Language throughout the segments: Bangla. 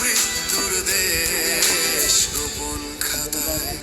মৃত্যুর দেশ গোপন খাতায়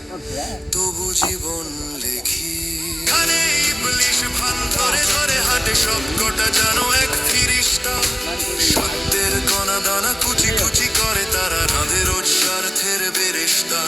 তবু জীবন লেখি। খানে ইবলিশ ভান ধরে ধরে হাটে সবকটা যেন এক ফিরিস্তা। সত্যের কণা দানা কুচি কুচি করে তারা রাঁধে রোজ স্বার্থের বেরেস্তা।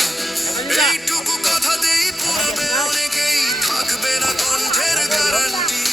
এইটুকু কথা দেই পুরবে অনেকেই থাকবে না কণ্ঠের গ্যারান্টি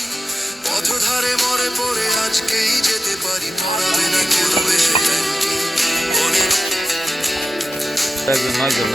পথধারে মরে পড়ে আজকেই যেতে পারি পড়াবে একজন নয়জন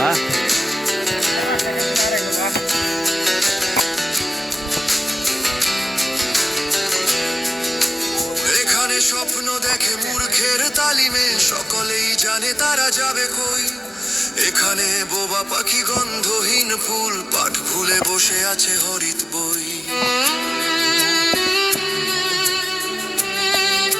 এখানে স্বপ্ন দেখে মূর্খের তালিমে সকলেই জানে তারা যাবে কই। এখানে বোবা পাখি গন্ধহীন ফুল, পাট ভুলে বসে আছে হরিত বই।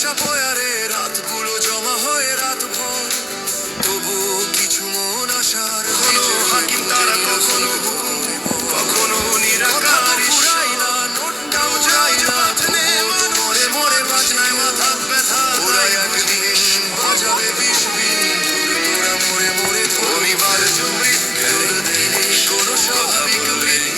ভুষা পয়ারে রাতগুলো জমা হয়ে রাত ভর। তবুও কিছু মন আসার হলো হাকিম তারা কখনো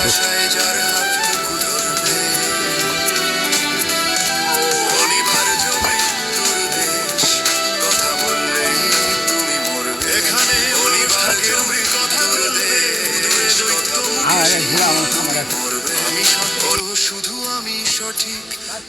আশায় যার হাতটুকু ধরবে অনিবার্য মৃত্যুর কথা বললেই তুমি মরবে এখানে অনিবার্য মৃত্যুর দেশ আমি শুধু আমি সঠিক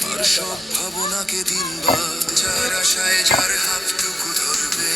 আর সব ভাবনাকে দিন যার আশায় যার হাতটুকু ধরবে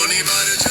অনিবার্য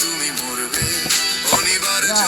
তুমি মরবে অনিবার্য